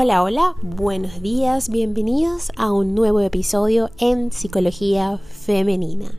Hola, hola, buenos días, bienvenidos a un nuevo episodio en Psicología Femenina.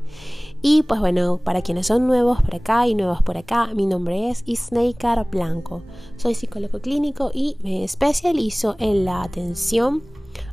Y pues bueno, para quienes son nuevos por acá y nuevos por acá, mi nombre es Isneikar Blanco. Soy psicólogo clínico y me especializo en la atención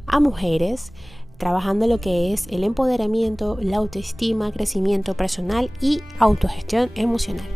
a mujeres, trabajando lo que es el empoderamiento, la autoestima, crecimiento personal y autogestión emocional.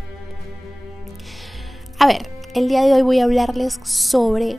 A ver, el día de hoy voy a hablarles sobre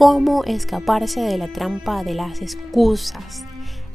cómo escaparse de la trampa de las excusas.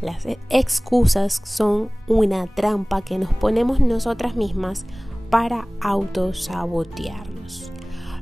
Las excusas son una trampa que nos ponemos nosotras mismas para autosabotearnos.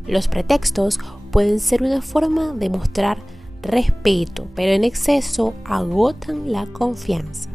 Los pretextos pueden ser una forma de mostrar respeto, pero en exceso agotan la confianza.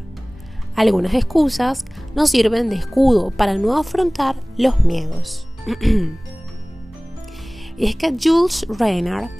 Algunas excusas nos sirven de escudo para no afrontar los miedos. y es que Jules Renard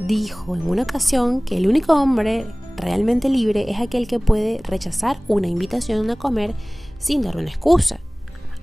dijo en una ocasión que el único hombre realmente libre es aquel que puede rechazar una invitación a comer sin dar una excusa.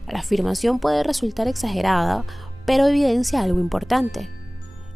La afirmación puede resultar exagerada, pero evidencia algo importante.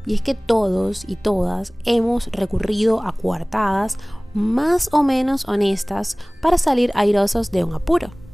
Y es que todos y todas hemos recurrido a coartadas más o menos honestas para salir airosos de un apuro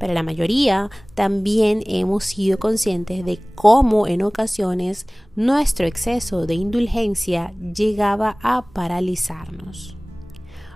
pero la mayoría también hemos sido conscientes de cómo en ocasiones nuestro exceso de indulgencia llegaba a paralizarnos.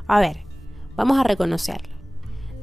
A ver, vamos a reconocerlo.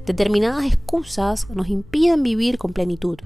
Determinadas excusas nos impiden vivir con plenitud.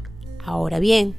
Ahora bien,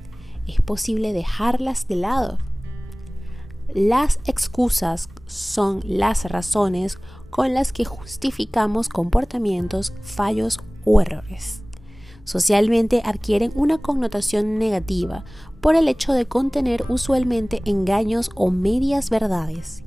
es posible dejarlas de lado. Las excusas son las razones con las que justificamos comportamientos, fallos o errores socialmente adquieren una connotación negativa por el hecho de contener usualmente engaños o medias verdades.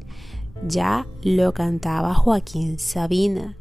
Ya lo cantaba Joaquín Sabina.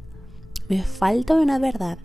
Me falta una verdad,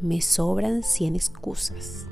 me sobran cien excusas.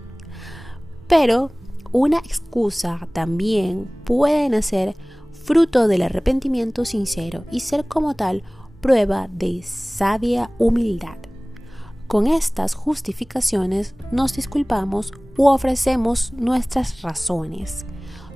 Pero una excusa también puede nacer fruto del arrepentimiento sincero y ser como tal prueba de sabia humildad. Con estas justificaciones nos disculpamos u ofrecemos nuestras razones,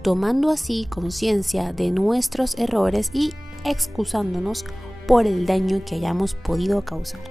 tomando así conciencia de nuestros errores y excusándonos por el daño que hayamos podido causar.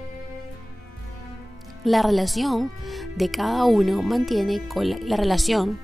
La relación de cada uno mantiene con la, la relación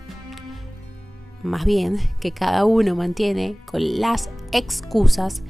más bien que cada uno mantiene con las excusas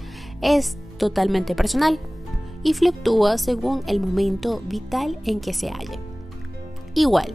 es totalmente personal y fluctúa según el momento vital en que se halle. Igual,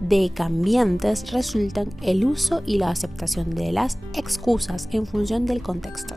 de cambiantes resultan el uso y la aceptación de las excusas en función del contexto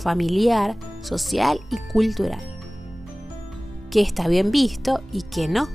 familiar, social y cultural. ¿Qué está bien visto y qué no?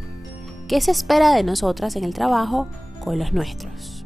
¿Qué se espera de nosotras en el trabajo con los nuestros?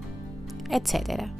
Etcétera.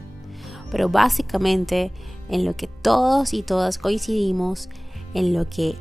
Pero básicamente en lo que todos y todas coincidimos, en lo que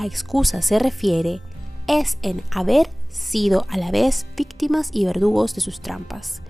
a excusa se refiere es en haber sido a la vez víctimas y verdugos de sus trampas,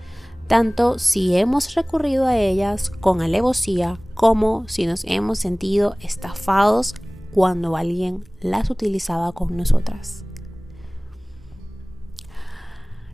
tanto si hemos recurrido a ellas con alevosía como si nos hemos sentido estafados cuando alguien las utilizaba con nosotras.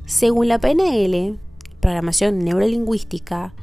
Según la PNL, programación neurolingüística,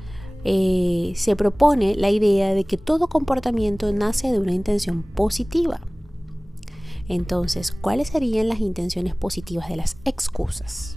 eh, se propone la idea de que todo comportamiento nace de una intención positiva entonces, ¿cuáles serían las intenciones positivas de las excusas?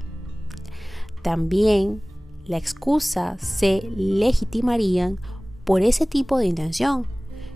También la excusa se legitimarían por ese tipo de intención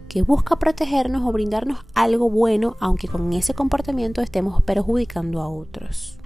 que busca protegernos o brindarnos algo bueno aunque con ese comportamiento estemos perjudicando a otros.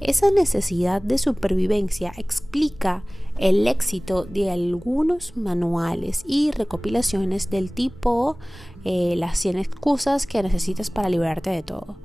Esa necesidad de supervivencia explica el éxito de algunos manuales y recopilaciones del tipo eh, las 100 excusas que necesitas para librarte de todo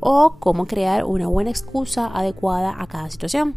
o cómo crear una buena excusa adecuada a cada situación.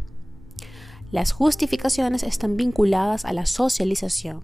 Las justificaciones están vinculadas a la socialización,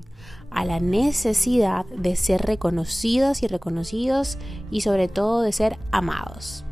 a la necesidad de ser reconocidas y reconocidos y sobre todo de ser amados.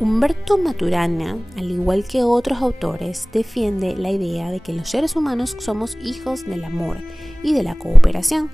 Humberto Maturana, al igual que otros autores, defiende la idea de que los seres humanos somos hijos del amor y de la cooperación,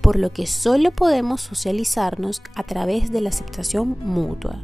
por lo que solo podemos socializarnos a través de la aceptación mutua.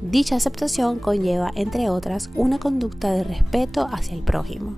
Dicha aceptación conlleva, entre otras, una conducta de respeto hacia el prójimo.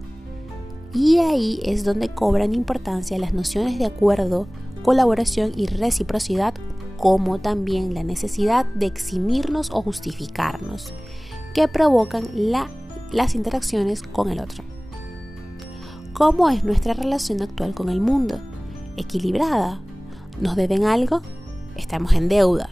Y ahí es donde cobran importancia las nociones de acuerdo, colaboración y reciprocidad, como también la necesidad de eximirnos o justificarnos, que provocan las interacciones con el otro. ¿Cómo es nuestra relación actual con el mundo? ¿Equilibrada? ¿Nos deben algo? ¿Estamos en deuda?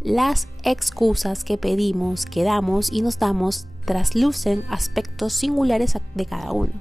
Las excusas que pedimos, que damos y nos damos traslucen aspectos singulares de cada uno.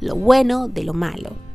Lo bueno de lo malo.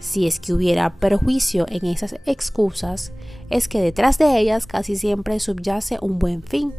Si es que hubiera perjuicio en esas excusas, es que detrás de ellas casi siempre subyace un buen fin.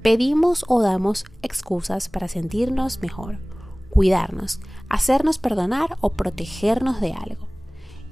Pedimos o damos excusas para sentirnos mejor, cuidarnos, hacernos perdonar o protegernos de algo.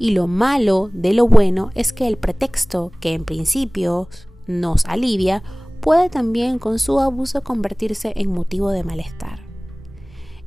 Y lo malo de lo bueno es que el pretexto, que en principio nos alivia, puede también con su abuso convertirse en motivo de malestar.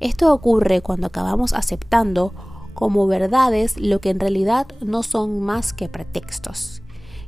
Esto ocurre cuando acabamos aceptando como verdades lo que en realidad no son más que pretextos,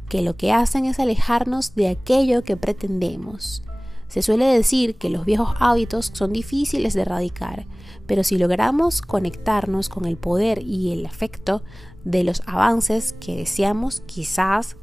que lo que hacen es alejarnos de aquello que pretendemos. Se suele decir que los viejos hábitos son difíciles de erradicar, pero si logramos conectarnos con el poder y el efecto de los avances que deseamos, quizás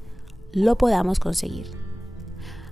lo podamos conseguir.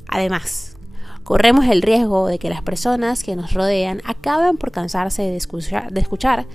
Además, corremos el riesgo de que las personas que nos rodean acaben por cansarse de escuchar, de escuchar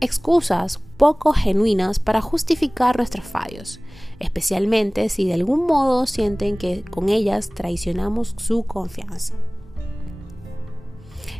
excusas poco genuinas para justificar nuestros fallos, especialmente si de algún modo sienten que con ellas traicionamos su confianza.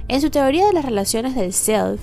En su teoría de las relaciones del self,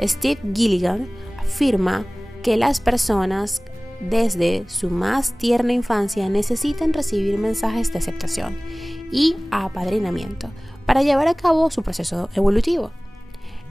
Steve Gilligan afirma que las personas desde su más tierna infancia necesitan recibir mensajes de aceptación y apadrinamiento para llevar a cabo su proceso evolutivo.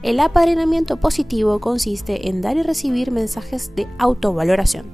El apadrinamiento positivo consiste en dar y recibir mensajes de autovaloración.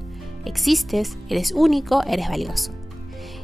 Existes, eres único, eres valioso.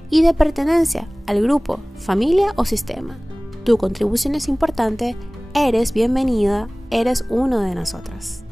Y de pertenencia al grupo, familia o sistema. Tu contribución es importante eres bienvenida, eres uno de nosotras.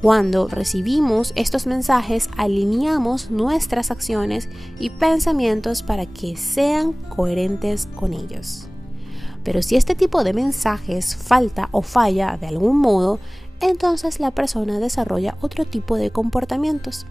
Cuando recibimos estos mensajes, alineamos nuestras acciones y pensamientos para que sean coherentes con ellos. Pero si este tipo de mensajes falta o falla de algún modo, entonces la persona desarrolla otro tipo de comportamientos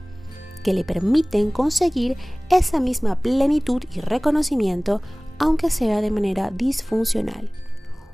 que le permiten conseguir esa misma plenitud y reconocimiento, aunque sea de manera disfuncional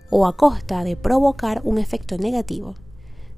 o a costa de provocar un efecto negativo.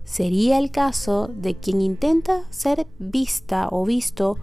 Sería el caso de quien intenta ser vista o visto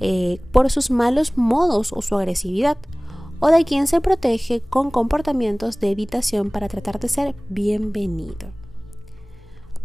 eh, por sus malos modos o su agresividad, o de quien se protege con comportamientos de evitación para tratar de ser bienvenido.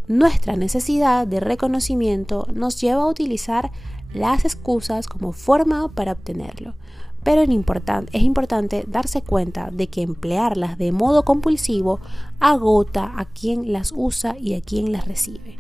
Nuestra necesidad de reconocimiento nos lleva a utilizar las excusas como forma para obtenerlo, pero es importante darse cuenta de que emplearlas de modo compulsivo agota a quien las usa y a quien las recibe.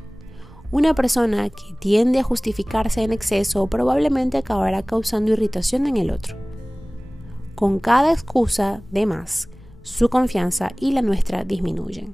Una persona que tiende a justificarse en exceso probablemente acabará causando irritación en el otro. Con cada excusa de más, su confianza y la nuestra disminuyen.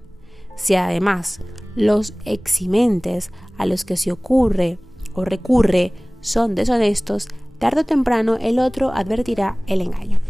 Si además los eximentes a los que se ocurre o recurre son deshonestos, tarde o temprano el otro advertirá el engaño.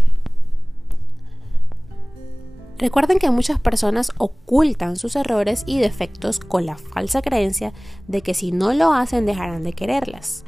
Recuerden que muchas personas ocultan sus errores y defectos con la falsa creencia de que si no lo hacen dejarán de quererlas.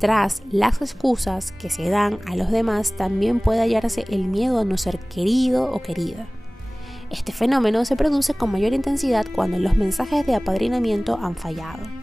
Tras las excusas que se dan a los demás también puede hallarse el miedo a no ser querido o querida. Este fenómeno se produce con mayor intensidad cuando los mensajes de apadrinamiento han fallado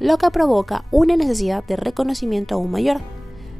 lo que provoca una necesidad de reconocimiento aún mayor.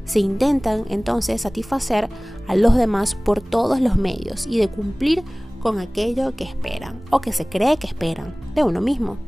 Se intentan entonces satisfacer a los demás por todos los medios y de cumplir con aquello que esperan o que se cree que esperan de uno mismo.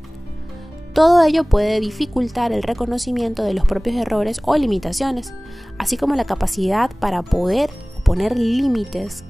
Todo ello puede dificultar el reconocimiento de los propios errores o limitaciones, así como la capacidad para poder poner límites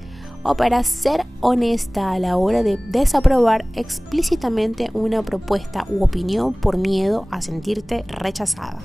o para ser honesta a la hora de desaprobar explícitamente una propuesta u opinión por miedo a sentirte rechazada.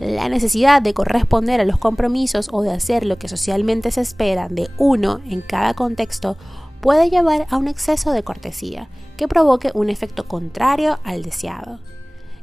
La necesidad de corresponder a los compromisos o de hacer lo que socialmente se espera de uno en cada contexto puede llevar a un exceso de cortesía que provoque un efecto contrario al deseado.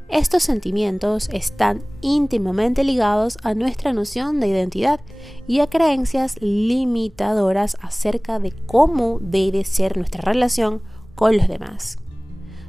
Estos sentimientos están íntimamente ligados a nuestra noción de identidad y a creencias limitadoras acerca de cómo debe ser nuestra relación con los demás.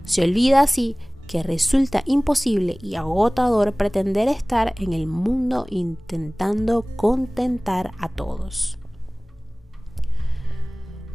Se olvida así que resulta imposible y agotador pretender estar en el mundo intentando contentar a todos.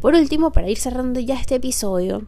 Por último, para ir cerrando ya este episodio,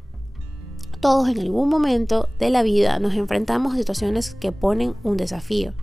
todos en algún momento de la vida nos enfrentamos a situaciones que ponen un desafío.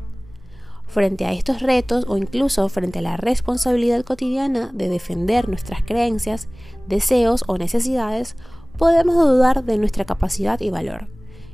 Frente a estos retos o incluso frente a la responsabilidad cotidiana de defender nuestras creencias, deseos o necesidades, podemos dudar de nuestra capacidad y valor.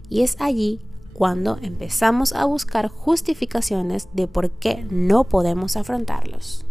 Y es allí cuando empezamos a buscar justificaciones de por qué no podemos afrontarlos.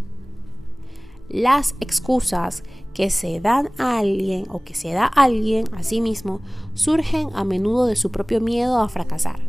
Las excusas que se dan a alguien o que se da a alguien a sí mismo surgen a menudo de su propio miedo a fracasar.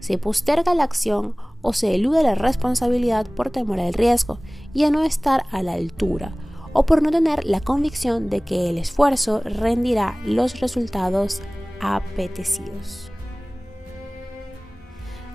Se posterga la acción o se elude la responsabilidad por temor al riesgo y a no estar a la altura o por no tener la convicción de que el esfuerzo rendirá los resultados apetecidos.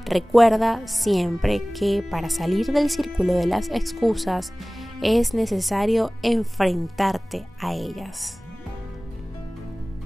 Recuerda siempre que para salir del círculo de las excusas es necesario enfrentarte a ellas.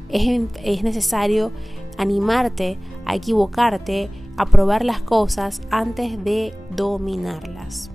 Es, necesario animarte a equivocarte, a probar las cosas antes de dominarlas.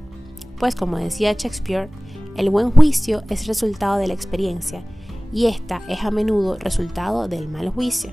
Pues como decía Shakespeare, el buen juicio es resultado de la experiencia y esta es a menudo resultado del mal juicio.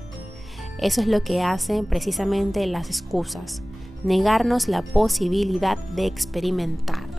Eso es lo que hacen precisamente las excusas negarnos la posibilidad de experimentar.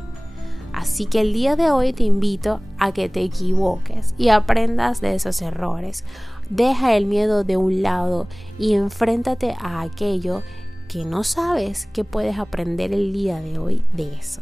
Así que el día de hoy te invito a que te equivoques y aprendas de esos errores. Deja el miedo de un lado y enfréntate a aquello que no sabes que puedes aprender el día de hoy de eso.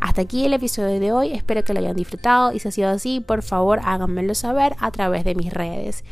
Hasta aquí el episodio de hoy, espero que lo hayan disfrutado y si ha sido así, por favor háganmelo saber a través de mis redes.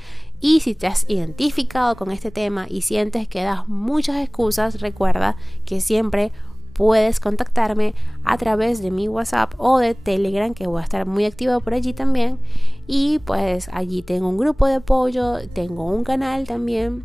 Y si te has identificado con este tema y sientes que das muchas excusas, recuerda que siempre puedes contactarme a través de mi WhatsApp o de Telegram, que voy a estar muy activa por allí también. Y pues allí tengo un grupo de apoyo, tengo un canal también.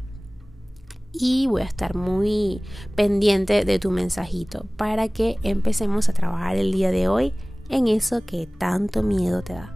Y voy a estar muy pendiente de tu mensajito para que empecemos a trabajar el día de hoy en eso que tanto miedo te da.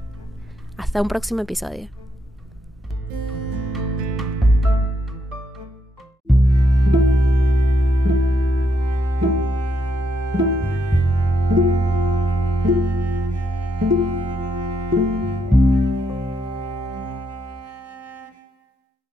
Hasta un próximo episodio.